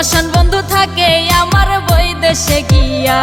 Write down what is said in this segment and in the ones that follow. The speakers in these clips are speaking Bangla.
পাষাণ বন্ধু থাকে, আমার বই দেশে গিয়া।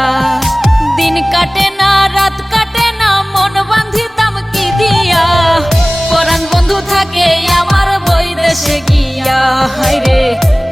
দিন কাটে না, রাত কাটে না, মন বান্ধিতাম কি দিয়া। পরাণ বন্ধু থাকে, আমার বই দেশে গিয়া। হাইরে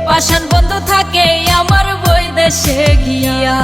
পাশান বন্ধু থাকে, আমার বই দেশে গিয়া।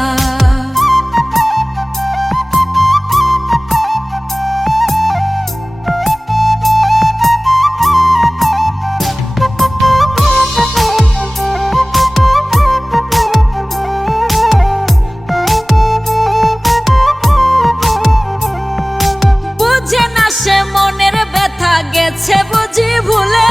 গেছে বুঝি ভুলে।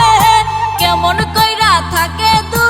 কেমন কইরা থাকে দূরে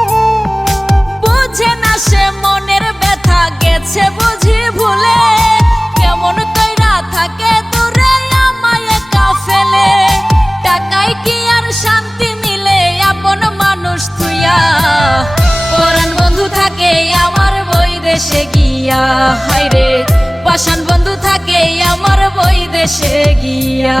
পাষাণ বন্ধু থাকে আমার বই দেশে গিয়া।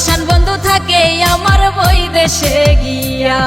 পাষাণ বন্ধু থাকে আমার বই দেশে গিয়া।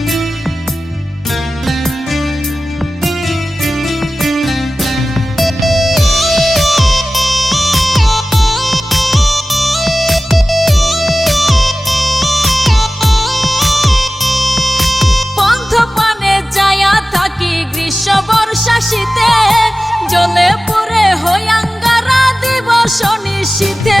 দিবস নিশীতে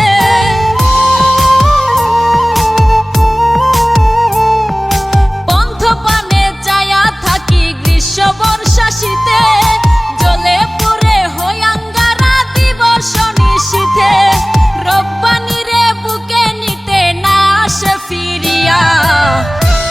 পন্থ পানে যায়া থাকি গ্রীষ্ম বর্ষা শীতে। বুকে নিতে না ফিরিয়া।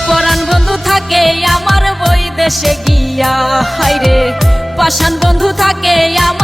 পরাণ বন্ধু থাকে আমার বই দেশে গিয়া। হাইরে পাষাণ বন্ধু থাকে আমার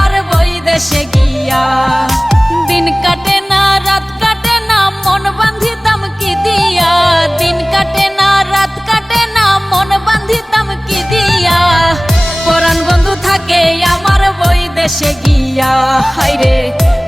হাইরে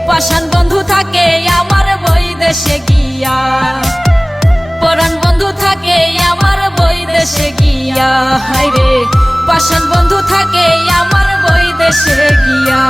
পাশান বন্ধু থাকে আমার বই দেশে গিয়া। পরাণ বন্ধু থাকে আমার বই দেশে গিয়া। হাইরে পাশান বন্ধু থাকে আমার বই দেশে গিয়া।